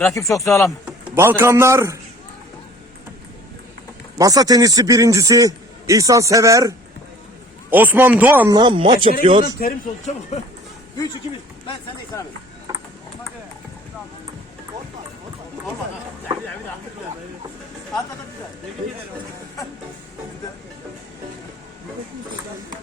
Rakip çok sağlam. Balkanlar masa tenisi birincisi İhsan Sever Osman Doğan'la maç yapıyor. Terim soğuk çabuk. 3 2 1. Ben sen de İhsan abi.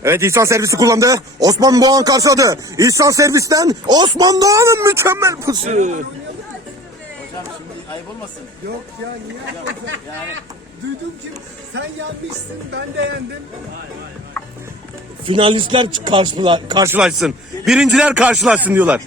Evet İhsan servisi kullandı. Osman Doğan karşıladı. İhsan servisten Osman Doğan'ın mükemmel pası. Hocam şimdi ayıp olmasın. Yok ya niye yapıyorsun? Duydum ki sen yenmişsin ben de yendim. Finalistler karşıla, karşılaşsın. Birinciler karşılaşsın diyorlar.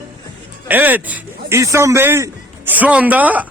Evet İhsan Bey şu anda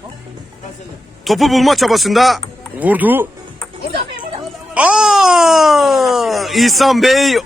topu bulma çabasında vurdu. Aa! İhsan Bey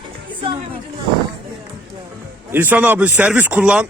İhsan abi servis kullan.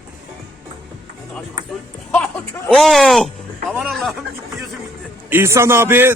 Oo! Aman Allah'ım gitti gözüm gitti. İhsan abi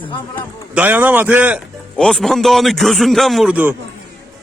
dayanamadı. Osman Doğan'ı gözünden vurdu.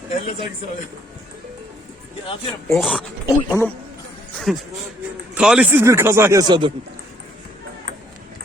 Elle sanki sana. Atıyorum. Oh, oy anam. Talihsiz bir kaza yaşadım.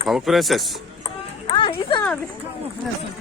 Pamuk Prenses. Aa İhsan abi.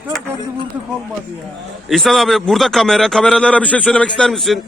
Dört elli vurduk olmadı ya. İhsan abi burada kamera. Kameralara bir şey söylemek ister misin?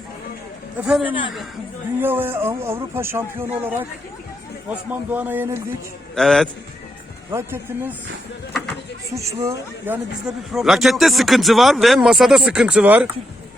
Efendim dünya ve Av- Avrupa şampiyonu olarak Osman Doğan'a yenildik. Evet. Raketimiz suçlu. Yani bizde bir problem Rakette yoktu. sıkıntı var ve masada sıkıntı var.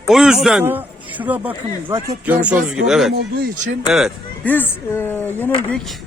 O yüzden. Masa, şura bakın raketlerde Görmüş olduğunuz gibi, problem evet. olduğu için Evet. biz e, yenildik.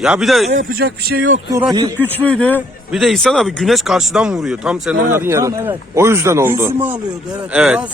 Ya bir de Yapacak bir şey yoktu. Rakip güçlüydü. bir de İhsan abi güneş karşıdan vuruyor. Tam senin Evet, oynadığın tam yerden. evet. O yüzden oldu. Gözümü alıyordu evet. Evet. Biraz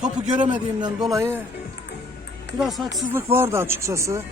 topu göremediğimden dolayı biraz haksızlık vardı açıkçası.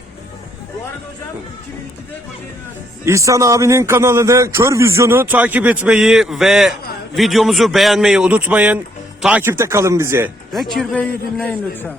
Bu arada hocam 2002'de Kocaeli Üniversitesi İhsan abinin kanalını Kör Vizyon'u takip etmeyi ve videomuzu beğenmeyi unutmayın. Takipte kalın bizi. Bekir Bey'i dinleyin lütfen.